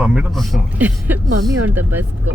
Mummy on the bus go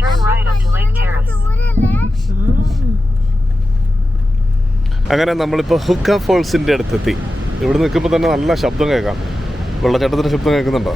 Turn right onto Lake Terrace. അങ്ങനെ നമ്മളിപ്പോൾ ഹുക്ക ഫോൾസിന്റെ അടുത്തെത്തി. ഇവിടെ നിൽക്കുമ്പോൾ തന്നെ നല്ല ശബ്ദം കേൾക്കാം. വെള്ളച്ചാട്ടത്തിന്റെ ശബ്ദം കേൾക്കുന്നുണ്ടോ?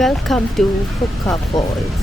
Welcome to Huka Falls.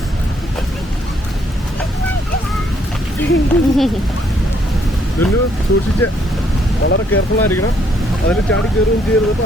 സൂക്ഷിച്ച് വളരെ കെയർഫുൾ ആയിരിക്കണം. അതിൽ ചാടി കയറുകയും ചെയ്യരുത്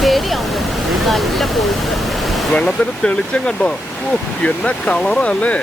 പേടിയാവുന്നു. നല്ല വെള്ളത്തിന് തെളിച്ചം കണ്ടോ? ഓ എന്നാ കളറാ അല്ലേ?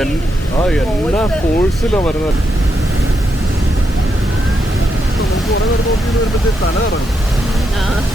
എൻ- ആ എന്നാ ഫോഴ്സിലാ വരുന്നത്. നമുക്ക് കുറെ നേരം നോക്കി വരുമ്പോഴത്തേക്ക് തല ഇറങ്ങും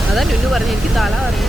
അതാ നുന്നു പറഞ്ഞു എനിക്ക് തല പറഞ്ഞു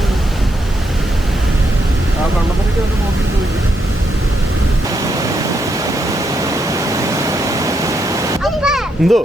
എന്തോ?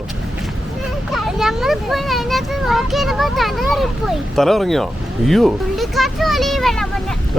തല ഇറങ്ങിയോ അയ്യോ.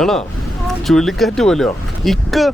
ആണോ? ചുഴലിക്കാറ്റ് പോലെയോ? ഇക്ക്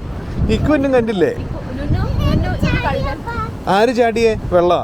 ഇക്ക് ഒന്നും കണ്ടില്ലേ? ആര് ചാടിയേ? വെള്ള?